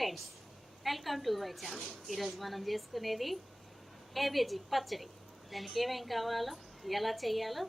Friends welcome to my channel. ఈరోజు మనం చేసుకునేది క్యాబేజీ పచ్చడి. దానికి ఏమేం కావాలో ఎలా చేయాలో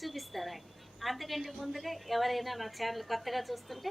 చూపిస్తారండి అంతకంటే ముందుగా ఎవరైనా నా ఛానల్ కొత్తగా చూస్తుంటే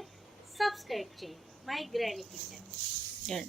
సబ్స్క్రైబ్ చేయండి. My grand kitchen.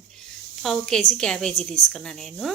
పావు కేజీ క్యాబేజీ తీసుకున్నా నేను.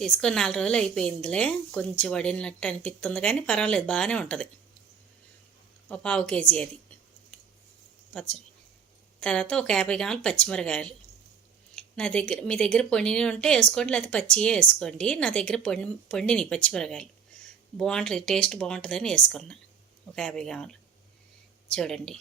తీసుకొని నాలుగు రోజులు అయిపోయిందిలే. కొంచెం వడినట్టు అనిపిస్తుంది కానీ పర్వాలేదు బాగానే ఉంటుంది. ఒక పావు కేజీ అది పచ్చడి. తర్వాత ఒక యాభై గ్రాములు పచ్చిమిరకాయలు. నా దగ్గర మీ దగ్గర పొండిని ఉంటే వేసుకోండి లేకపోతే పచ్చియే వేసుకోండి. నా దగ్గర పొండి పొండిని పచ్చిమిరకాయలు. బాగుంటుంది టేస్ట్ బాగుంటుందని వేసుకున్నా ఒక యాభై గ్రాములు. చూడండి.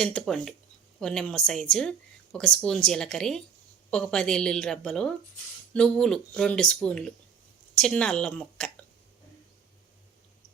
చింతపండు ఒక నిమ్మ సైజు ఒక స్పూన్ జీలకర్ర ఒక పది ఎల్లుల్లి రబ్బలు నువ్వులు రెండు స్పూన్లు చిన్న అల్లం ముక్క.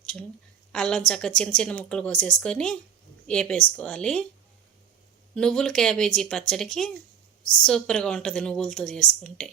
చూడండి. అల్లం చక్క చిన్న చిన్న ముక్కలు కోసేసుకొని వేపేసుకోవాలి నువ్వుల క్యాబేజీ పచ్చడికి సూపర్గా ఉంటుంది నువ్వులతో చేసుకుంటే.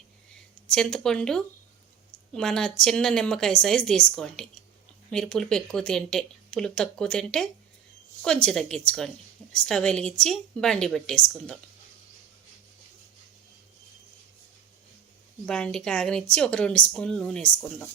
చింతపండు మన చిన్న నిమ్మకాయ సైజు తీసుకోండి. మీరు పులుపు ఎక్కువ తింటే పులుపు తక్కువ తింటే కొంచెం తగ్గించుకోండి. స్టవ్ వెలిగించి బండి పెట్టేసుకుందాం. బండి కాగనిచ్చి ఒక రెండు స్పూన్లు నూనె వేసుకుందాం.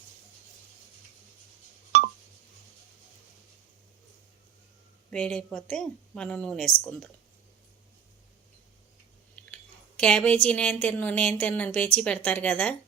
వేడైపోతే మనం నూనె వేసుకుందాం. క్యాబేజీ నేను తిన్ను నేను తిన్నాను పేచి పెడతారు కదా?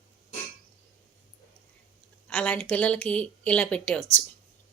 అలాంటి పిల్లలకి ఇలా పెట్టేవచ్చు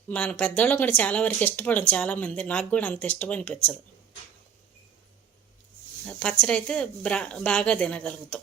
మన పెద్దవాళ్ళం కూడా చాలా వరకు ఇష్టపడం చాలామంది నాకు కూడా అంత ఇష్టం అనిపించదు. పచ్చడి అయితే బ్రా బాగా తినగలుగుతాం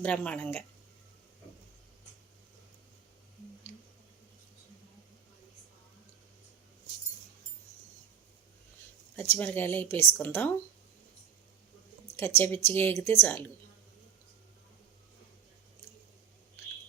బ్రహ్మాండంగా. పచ్చిమిరకాయలు వేపేసుకుందాం. కచ్చపిచ్చిగా ఎగితే చాలు.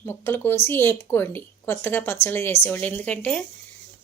ముక్కలు కోసి వేపుకోండి. కొత్తగా పచ్చళ్ళు చేసేవాళ్ళు. ఎందుకంటే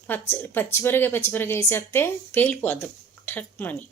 పచ్చ పచ్చిమిరకాయ పచ్చిమిరకాయ వేసేస్తే పేలిపోద్దాం. టక్మని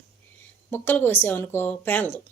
ముక్కలు కోసామనుకో పేలదు.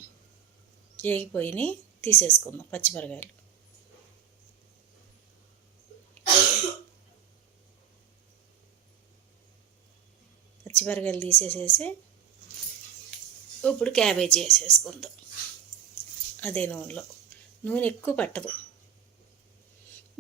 వేగిపోయి తీసేసుకుందాం పచ్చిమిరకాయలు. పచ్చిమిరకాయలు తీసేసేసి ఇప్పుడు క్యాబేజీ వేసేసుకుందాం. అదే నూనెలో. నూనె ఎక్కువ పట్టదు.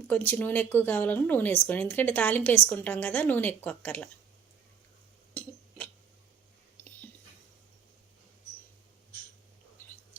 కొంచెం నూనె ఎక్కువ కావాలని నూనె వేసుకోండి. ఎందుకంటే తాలింపు వేసుకుంటాం కదా నూనె ఎక్కువ అక్కర్లా.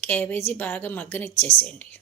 క్యాబేజీ బాగా మగ్గనిచ్చేసేయండి.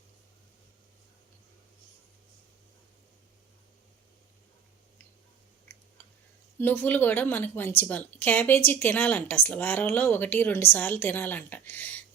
నువ్వులు కూడా మనకు మంచి బలం. క్యాబేజీ తినాలంట అసలు. వారంలో ఒకటి రెండు సార్లు తినాలంట.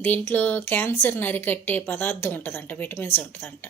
దీంట్లో క్యాన్సర్ నరికట్టే పదార్థం ఉంటుందంట విటమిన్స్ ఉంటుందంట.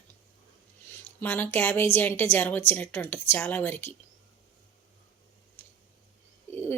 మనం క్యాబేజీ అంటే జ్వరం వచ్చినట్టు ఉంటుంది చాలా వరకు.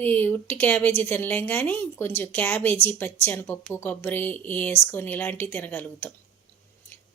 ఈ ఉట్టి క్యాబేజీ తినలేం కానీ కొంచెం క్యాబేజీ పచ్చనిపప్పు కొబ్బరి వేసుకొని ఇలాంటివి తినగలుగుతాం.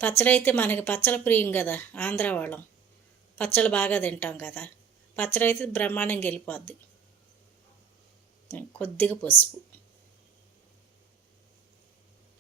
పచ్చడి అయితే మనకి పచ్చడి ప్రియం కదా ఆంధ్ర వాళ్ళం. పచ్చళ్ళు బాగా తింటాం కదా. పచ్చడి అయితే బ్రహ్మాండంగా వెళ్ళిపోద్ది. కొద్దిగా పసుపు.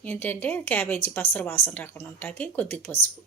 ఏంటంటే క్యాబేజీ పసర వాసన రాకుండా ఉంటాకి కొద్దిగా పసుపు.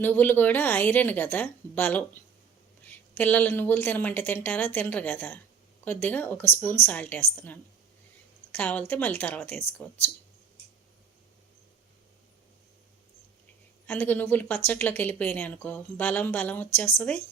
నువ్వులు కూడా ఐరన్ కదా బలం. పిల్లలు నువ్వులు తినమంటే తింటారా? తినరు కదా. కొద్దిగా ఒక స్పూన్ సాల్ట్ వేస్తున్నాను. కావాలితే మళ్ళీ తర్వాత వేసుకోవచ్చు. అందుకు నువ్వులు పచ్చట్లోకి వెళ్ళిపోయినాయి అనుకో బలం బలం వచ్చేస్తుంది.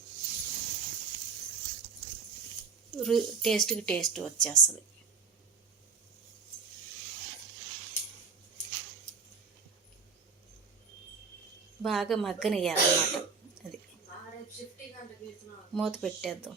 టేస్ట్కి టేస్ట్ వచ్చేస్తుంది. బాగా మగ్గనియ్యాలన్నమాట అది. మూత పెట్టేద్దాం.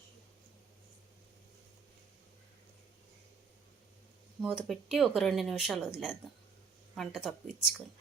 మూత పెట్టి ఒక రెండు నిమిషాలు వదిలేద్దాం. మంట తప్పించుకొని. ఇచ్చుకొని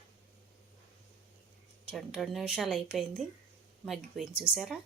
చూడండి రెండు నిమిషాలు అయిపోయింది. మగ్గిపోయింది చూసారా?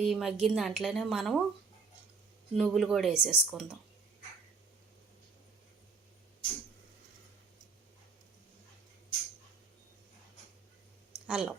ఈ మగ్గిన దాంట్లోనే మనము నువ్వులు కూడా వేసేసుకుందాం. అల్లం.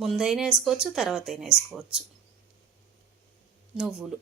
ముందైనా వేసుకోవచ్చు తర్వాత అయినా వేసుకోవచ్చు. నువ్వులు.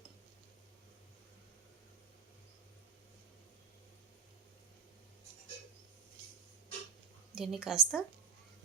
దీన్ని కాస్త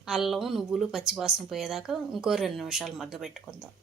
అల్లం నువ్వులు పచ్చివాసన పోయేదాకా ఇంకో రెండు నిమిషాలు మగ్గబెట్టుకుందాం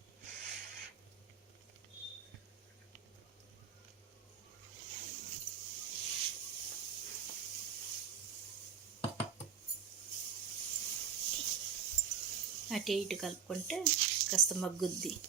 అటు ఇటు కలుపుకుంటే కాస్త మగ్గుద్ది.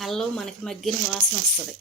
అల్లం మనకి మగ్గిన వాసన వస్తుంది.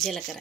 జీలకర్ర.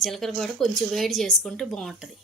జీలకర్ర కూడా కొంచెం వేడి చేసుకుంటే బాగుంటుంది.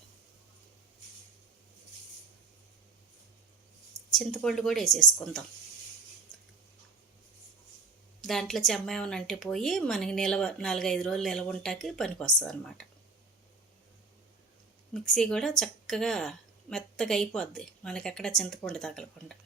చింతపండు కూడా వేసేసుకుందాం. దాంట్లో చెమ్మ ఏమైనా అంటే పోయి మనకి నిలవ నాలుగైదు రోజులు నిలవ ఉంటాకి పనికి వస్తుంది అనమాట మిక్సీ కూడా చక్కగా మెత్తగా అయిపోద్ది. మనకి ఎక్కడ చింతపండు తగలకుండా.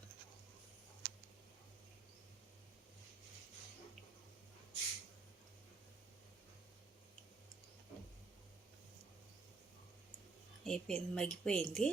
అయిపోయింది మగ్గిపోయింది.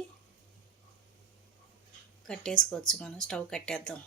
కట్టేసుకోవచ్చు మనం స్టవ్ కట్టేద్దాం.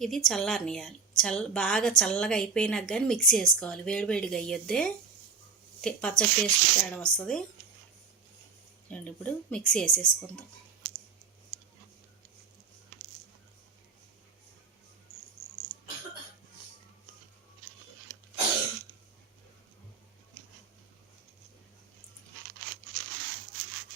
ఇది చల్లారనియాలి. చల్ల బాగా చల్లగా అయిపోయినాక కానీ మిక్సీ వేసుకోవాలి వేడివేడిగా అయ్యొద్దే. టే- పచ్చడి టేస్ట్ తేడా వస్తుంది. ఇప్పుడు మిక్సీ వేసేసుకుందాం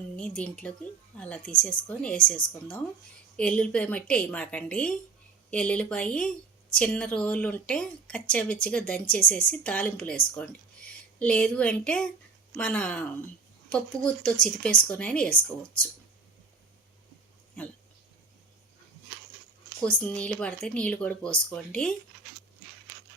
అన్నీ దీంట్లోకి అలా తీసేసుకొని వేసేసుకుందాం. ఎల్లుల్లిపాయ మట్టి వేయమాకండి ఎల్లుల్లిపాయ చిన్న రోలు ఉంటే కచ్చాబిచ్చిగా దంచేసేసి తాలింపులు వేసుకోండి. లేదు అంటే మన పప్పు గుత్తో చితిపేసుకొని అయినా వేసుకోవచ్చు. అలా. కోసి నీళ్ళు పడితే నీళ్ళు కూడా పోసుకోండి.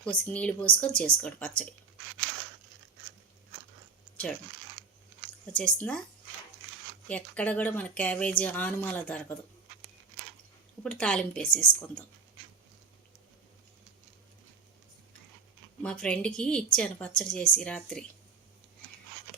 కోసి నీళ్ళు పోసుకొని చేసుకోండి పచ్చడి. చూడండి. వచ్చేసిందా? ఎక్కడ కూడా మన క్యాబేజీ ఆనుమాల దొరకదు. ఇప్పుడు తాలింపు వేసేసుకుందాం. మా ఫ్రెండ్కి ఇచ్చాను పచ్చడి చేసి రాత్రి.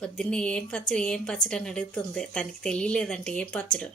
పొద్దున్నే ఏం పచ్చడి ఏం పచ్చడి అని అడుగుతుంది. తనకి తెలియలేదంటే ఏ పచ్చడి?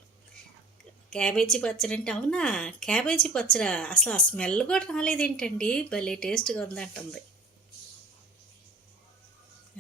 క్యాబేజీ పచ్చడి అంటే అవునా? క్యాబేజీ పచ్చడి? అసలు ఆ స్మెల్ కూడా రాలేదేంటండి భలే టేస్ట్గా ఉందంటుంది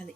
అది.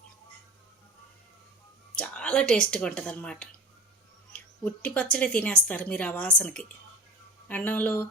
చాలా టేస్ట్గా ఉంటుంది అన్నమాట ఉట్టి పచ్చడి తినేస్తారు మీరు ఆ వాసనకి. అన్నంలో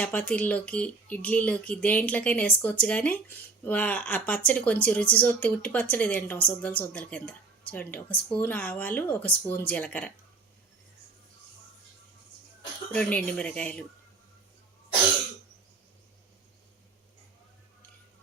చపాతీల్లోకి ఇడ్లీలోకి దేంట్లోకైనా వేసుకోవచ్చు కానీ వా- ఆ పచ్చడి కొంచెం రుచి చూస్తే ఉట్టి పచ్చడి తింటాం శుద్ధలు శుద్ధల కింద. చూడండి ఒక స్పూన్ ఆవాలు ఒక స్పూన్ జీలకర్ర. రెండు ఎండుమిరకాయలు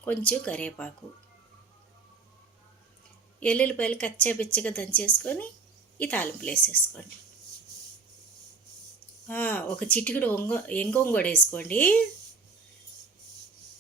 కొంచెం కరివేపాకు. ఎల్లుల్లిపాయలు కచ్చా బిచ్చగా దంచేసుకొని ఈ తాలింపులు వేసేసుకోండి. ఒక చిటికెడు ఒంగ ఎంగొంగ కూడా వేసుకోండి.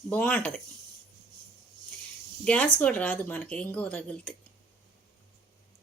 బాగుంటుంది. గ్యాస్ కూడా రాదు మనకి ఎంగో తగిలితే.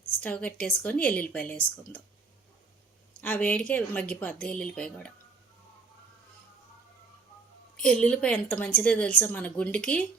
స్టవ్ కట్టేసుకొని ఎల్లుల్లిపాయలు వేసుకుందాం. ఆ వేడికే మగ్గిపోద్ది ఎల్లుల్లిపాయ కూడా. ఎల్లుల్లిపాయ ఎంత మంచిదో తెలుసా మన గుండెకి?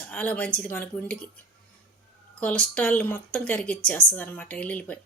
చాలా మంచిది మన గుండెకి. కొలెస్ట్రాల్ మొత్తం కరిగిచ్చేస్తుంది అనమాట ఎల్లుల్లిపాయ.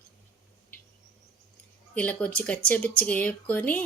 ఇలా కొంచెం కచ్చాపిచ్చిగా వేపుకొని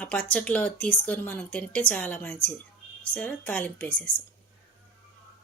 ఆ పచ్చట్లో తీసుకొని మనం తింటే చాలా మంచిది. సరే తాలింపు వేసేసాం.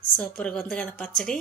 సూపర్గా ఉంది కదా పచ్చడి.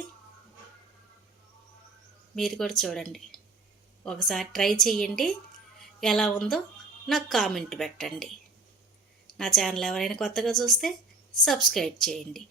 మీరు కూడా చూడండి. ఒకసారి ట్రై చేయండి. ఎలా ఉందో నాకు కామెంట్ పెట్టండి. నా ఛానల్ ఎవరైనా కొత్తగా చూస్తే సబ్స్క్రైబ్ చేయండి.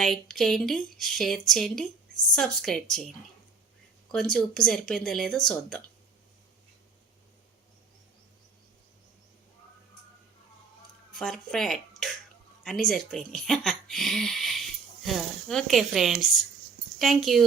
లైక్ చేయండి షేర్ చేయండి సబ్స్క్రైబ్ చేయండి. కొంచెం ఉప్పు సరిపోయిందో లేదో చూద్దాం. పర్ఫెక్ట్ అన్నీ సరిపోయినాయి. Okay friends thank you